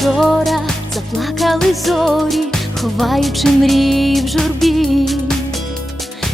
вчора заплакали зорі, ховаючи мрії в журбі.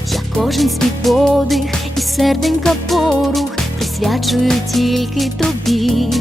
Я кожен свій подих і серденька порух присвячую тільки тобі.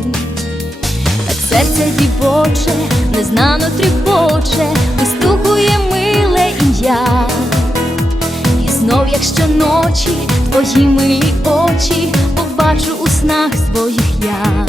Так серце дівоче, незнано тріпоче, вистукує миле ім'я. І знов, як щоночі, твої милі очі побачу у снах своїх я.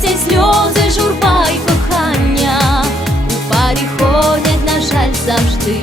Щастя сльози, журба й кохання. У парі ходять, на жаль, завжди.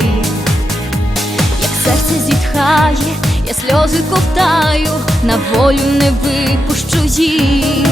Як серце зітхає, я сльози ковтаю, на волю не випущу їх,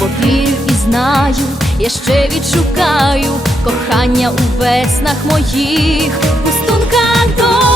бо вірю і знаю, я ще відшукаю кохання у веснах моїх, пустунка доля,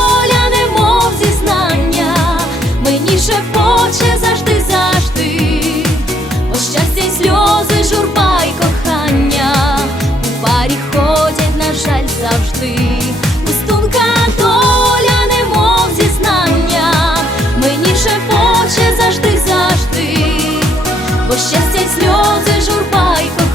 сльози, журба й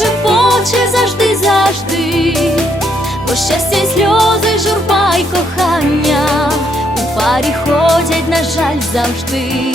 шепоче завжди, завжди, бо щастя й сльози, журба й кохання у парі ходять, на жаль, завжди.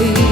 see.